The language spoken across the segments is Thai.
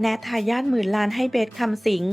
แนทายาทหมื่นล้านให้เบสคำสิง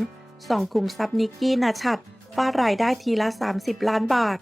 สองคุมทรัพย์นิกกี้นาชัดฟาดรายได้ทีละ 30 ล้านบาท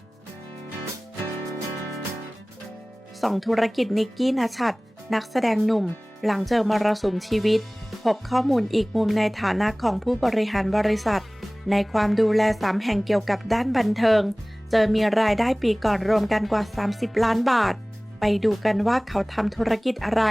สองธุรกิจนิกกี้นาชัดนักแสดงหนุ่ม หลังเจอมรสุมชีวิต พบข้อมูลอีกมุมในฐานะของผู้บริหารบริษัท ในความดูแลสามแห่งเกี่ยวกับด้านบันเทิง เจอมีรายได้ปีก่อนรวมกันกว่า 30 ล้านบาท ไปดูกันว่าเขาทำธุรกิจอะไร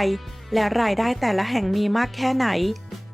และรายได้แต่ละแห่งมีมากแค่ไหน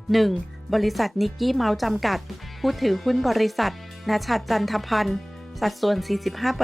1. บริษัทนิกกี้เมาส์จำกัด ผู้ถือหุ้นบริษัทนาชาจันทพันธ์ สัดส่วน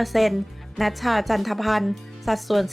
45%นัชชาจันทพันธ์ สัดส่วน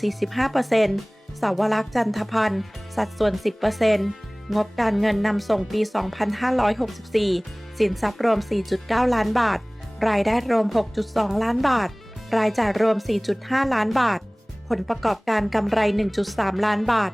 45%สาวรักษ์จันทพันธ์ สัดส่วน 10%งบการเงินนำส่งปี 2564 สินทรัพย์รวม 4.9 ล้านบาท รายได้รวม 6.2 ล้านบาท รายจ่ายรวม 4.5 ล้านบาท ผลประกอบการกำไร 1.3 ล้านบาท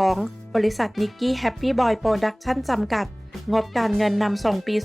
2. บริษัทนิกกี้แฮปปี้บอยโปรดักชั่นจำกัด งบการเงินนำส่งปี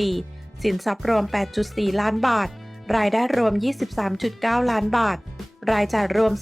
2564 สินทรัพย์รวม 8.4 ล้านบาท รายได้รวม 23.9 ล้านบาท รายจ่ายรวม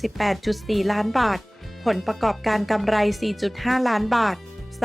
18.4 ล้านบาท ผลประกอบการกำไร 4.5 ล้านบาท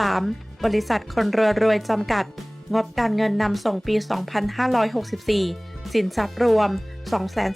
3. บริษัทคนเรือรวยจำกัด งบการเงินนำส่งปี 2564 สินทรัพย์รวม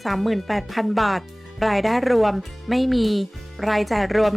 238,000 บาท รายได้รวมไม่มี รายจ่ายรวม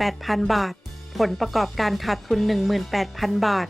18,000 บาท ผลประกอบการขาดทุน 18,000 บาท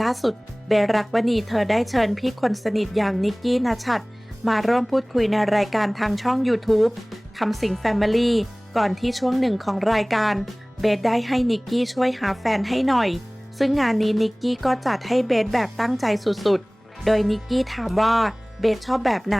ล่าสุดเบรักวณีเธอได้เชิญพี่คนสนิทอย่างนิกกี้นชัด มาร่วมพูดคุยในรายการทางช่อง YouTube คำสิงแฟมิลี่ก่อนที่ช่วงหนึ่งของรายการ เบสได้ให้นิกกี้ช่วยหาแฟนให้หน่อย ซึ่งงานนี้นิกกี้ก็จัดให้เบสแบบตั้งใจสุดๆ โดยนิกกี้ถามว่าเบสชอบแบบไหน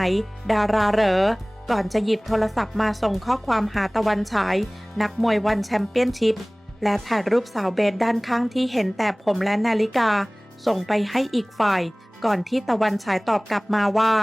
ดาราเหรอ ก่อนจะหยิบโทรศัพท์มาส่งข้อความหาตะวันฉาย นักมวยวันแชมเปี้ยนชิพ และถ่ายรูปสาวเบสด้านข้างที่เห็นแต่ผมและนาฬิกา ส่งไปให้อีกฝ่าย ก่อนที่ตะวันฉายตอบกลับมาว่า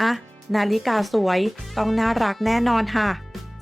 อะนาฬิกาสวย ต้องน่ารักแน่นอนค่ะ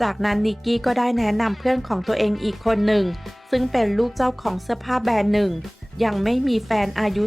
จากนั้นนิกกี้ก็ได้แนะนำเพื่อนของตัวเองอีกคนหนึ่ง ซึ่งเป็นลูกเจ้าของเสื้อผ้าแบรนด์หนึ่ง ยังไม่มีแฟนอายุ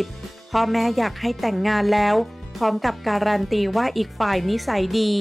30พ่อแม่อยากให้แต่งงานแล้ว พร้อมกับการันตีว่าอีกฝ่ายนิสัยดี